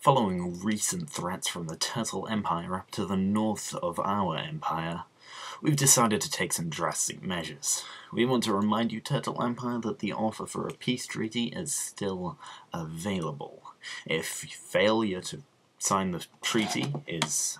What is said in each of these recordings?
Following recent threats from the Turtle Empire up to the north of our empire, we've decided to take some drastic measures. We want to remind you, Turtle Empire, that the offer for a peace treaty is still available. If failure to sign the treaty is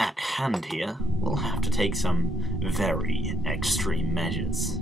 at hand here, we'll have to take some very extreme measures.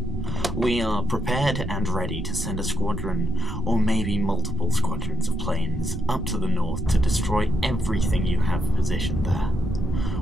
We are prepared and ready to send a squadron, or maybe multiple squadrons of planes, up to the north to destroy everything you have positioned there.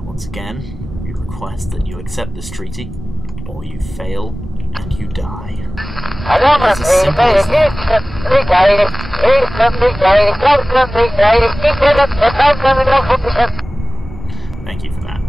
Once again, we request that you accept this treaty, or you fail and you die. It's as simple as that. Thank you for that.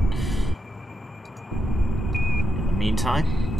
In the meantime,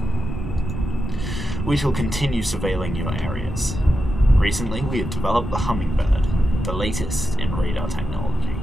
we shall continue surveilling your areas. Recently, we have developed the Hummingbird, the latest in radar technology.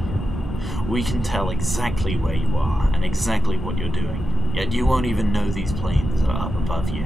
We can tell exactly where you are and exactly what you're doing, yet you won't even know these planes are up above you.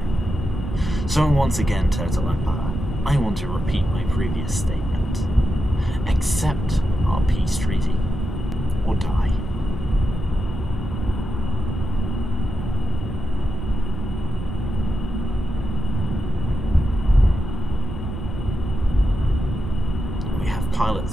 So once again, Turtle Empire, I want to repeat my previous statement. Accept our peace treaty, or die.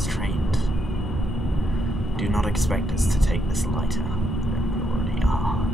Pilots trained. Do not expect us to take this lighter than we already are.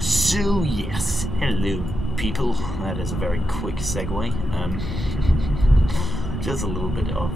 So yes, hello people. That is a very quick segue. Um, just a little bit of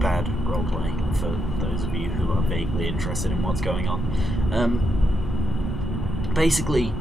bad roleplay for those of you who are vaguely interested in what's going on. Um, basically,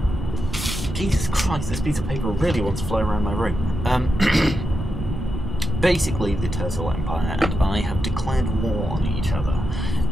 Jesus Christ, this piece of paper really wants to fly around my room. Um, basically, the Turtle Empire and I have declared war on each other,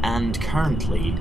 and currently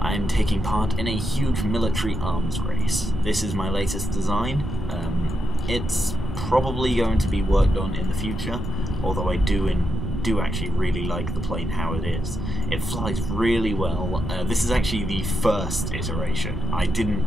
I'm taking part in a huge military arms race. This is my latest design. Um, it's probably going to be worked on in the future, although I do in do actually really like the plane how it is. It flies really well. Uh, this is actually the first iteration. I didn't...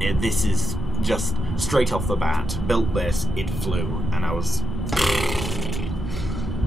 It, this is just straight off the bat. Built this, it flew, and I was...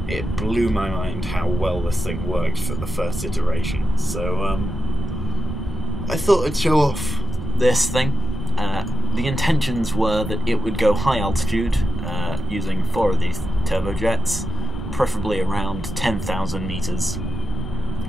It blew my mind how well this thing worked for the first iteration. So, um... I thought I'd show off this thing. Uh, the intentions were that it would go high altitude, uh, using four of these turbojets, preferably around 10,000 meters,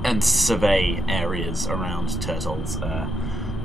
and survey areas around Turtle's uh,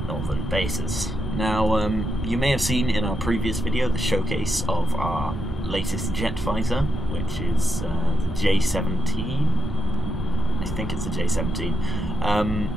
northern bases. Now, um, you may have seen in our previous video the showcase of our latest jet fighter, which is uh, the J-17. I think it's the J-17. Um,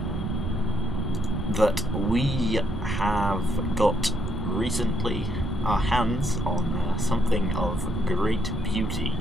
that we have got recently our hands on uh, something of great beauty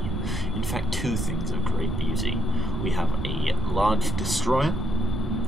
in fact, two things of great beauty. We have a large destroyer,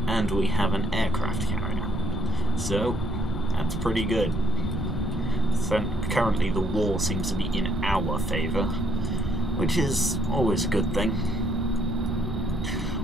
and we have an aircraft carrier. So, that's pretty good. So, currently the war seems to be in our favour, which is always a good thing.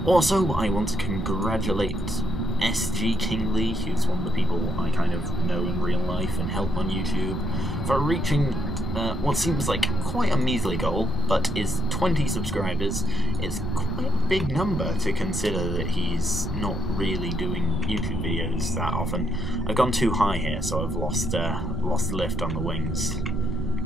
Also, I want to congratulate SG Kingley, who's one of the people I kind of know in real life and help on YouTube, for reaching uh, what seems like quite a measly goal, but is 20 subscribers. It's quite a big number to consider that he's not really doing YouTube videos that often. I've gone too high here, so I've lost uh, lost lift on the wings.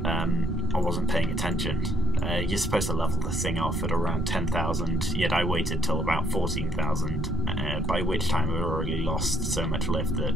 Um, I wasn't paying attention. Uh, you're supposed to level the thing off at around 10,000, yet I waited till about 14,000, uh, by which time I'd already lost so much lift that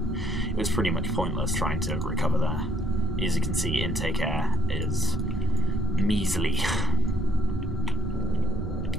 it was pretty much pointless trying to recover there. As you can see, intake air is measly.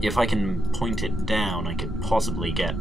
if I can point it down, I could possibly get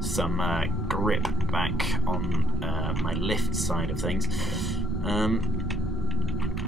some uh, grip back on uh, my lift side of things. Um,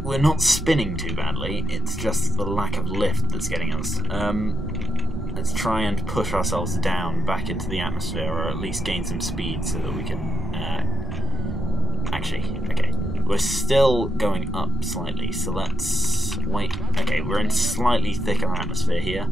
we're not spinning too badly, it's just the lack of lift that's getting us. Um, let's try and push ourselves down back into the atmosphere, or at least gain some speed so that we can... Uh, actually, okay, we're still going up slightly, so let's wait. Okay, we're in slightly thicker atmosphere here.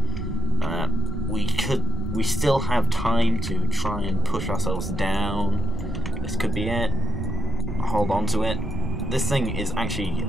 Uh, we could we still have time to try and push ourselves down. This could be it. Hold on to it. This thing is actually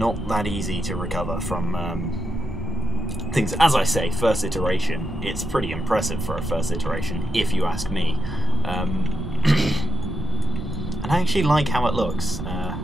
not that easy to recover from um, things. As I say, first iteration, it's pretty impressive for a first iteration, if you ask me. Um, and I actually like how it looks. Uh,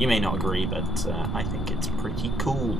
you may not agree, but uh, I think it's pretty cool.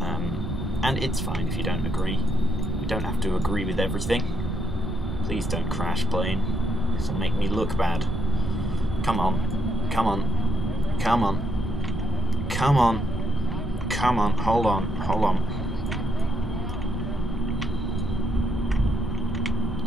Um, and it's fine if you don't agree. We don't have to agree with everything. Please don't crash plane. This will make me look bad. Come on. Come on. Come on. Come on. Come on. Hold on. Hold on.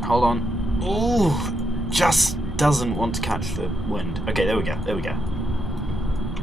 Hold on. Ooh! Just doesn't want to catch the wind. Okay, there we go. There we go.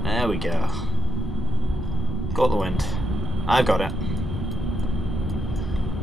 There we go. Got the wind. I've got it.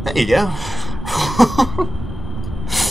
There you go.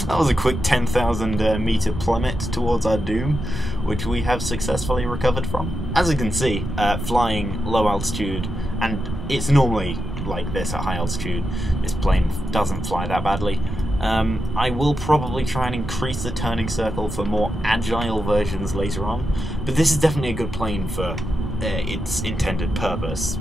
that was a quick 10,000 uh, meter plummet towards our doom, which we have successfully recovered from. As you can see, uh, flying low altitude, and it's normally like this at high altitude, this plane doesn't fly that badly. Um, I will probably try and increase the turning circle for more agile versions later on, but this is definitely a good plane for uh, its intended purpose.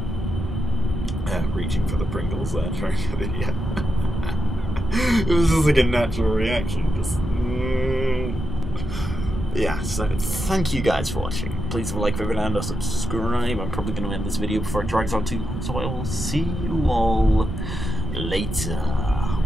Uh, reaching for the Pringles there, get it, yeah. it was just like a natural reaction, just... Mm. Yeah, so thank you guys for watching. Please like, favorite, and subscribe. I'm probably going to end this video before it drags on too long, so I will see you all later.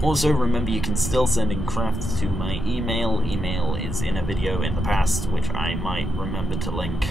Also, remember you can still send in crafts to my email. Email is in a video in the past, which I might remember to link.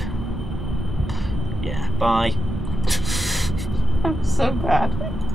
Yeah, bye. I'm so bad.